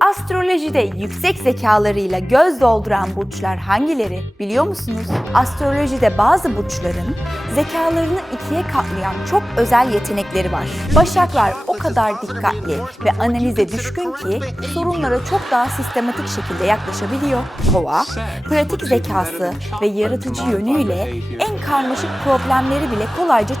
Astrolojide yüksek zekalarıyla göz dolduran burçlar hangileri biliyor musunuz? Astrolojide bazı burçların zekalarını ikiye katlayan çok özel yetenekleri var. Başaklar o kadar dikkatli ve analize düşkün ki sorunlara çok daha sistematik şekilde yaklaşabiliyor. Kova, pratik zekası ve yaratıcı yönüyle en karmaşık problemleri bile kolayca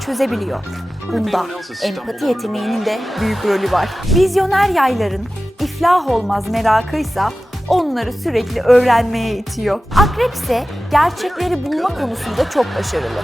çözebiliyor. Bunda empati yeteneğinin de büyük rolü var. Vizyoner yayların iflah olmaz merakıysa onları sürekli öğrenmeye itiyor. Akrep ise gerçekleri bulma konusunda çok başarılı.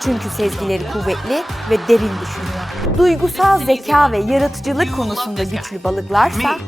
Çünkü sezgileri kuvvetli ve derin düşünüyor. Duygusal zeka ve yaratıcılık konusunda güçlü balıklarsa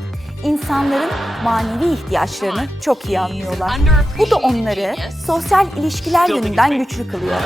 insanların manevi ihtiyaçlarını çok iyi anlıyorlar. Bu da onları sosyal ilişkiler yönünden güçlü kılıyor.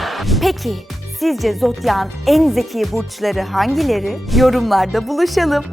Peki sizce Zodyak'ın en zeki burçları hangileri? Yorumlarda buluşalım.